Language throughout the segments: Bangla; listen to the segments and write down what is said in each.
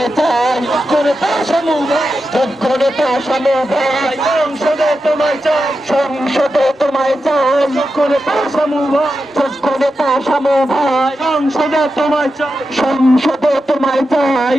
নেতা সমুদায় যোগ্য নেতা সমুদায় সংসদে তোমায় চাই, সংসদে তোমায় চাই সংসদে তোমায় চাই, সংসদে তোমায় চাই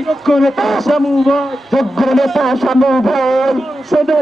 সংসদে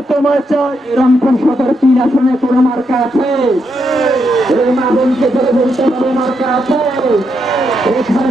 সদর তিন আসনে কোনো মার্কা আছে? এখানে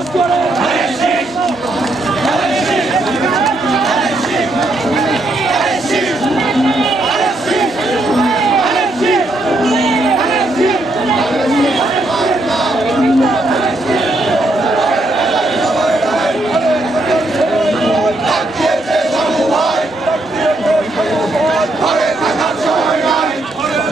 আরও জোরে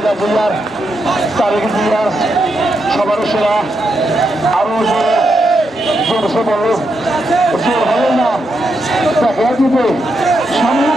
খালেদা জিয়ার তারেক জিয়ার সবার সেরা আরও জোরে জোরসে বলো। জোর হলে না, দেখা দিবে। সামনে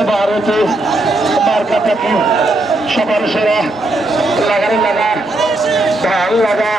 এবারেতে মার্কা থাকি। সবার সেরা লাগারে লাগা, ধান লাগা,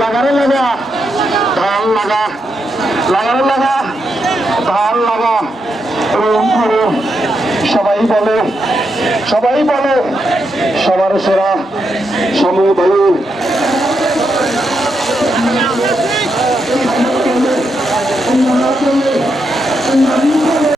লাগারে লাগা, ধান লাগা, লাগারে লাগা, ধান লাগা। রংপুরে সবাই বলে সবাই বলে সবার সেরা সমু বলে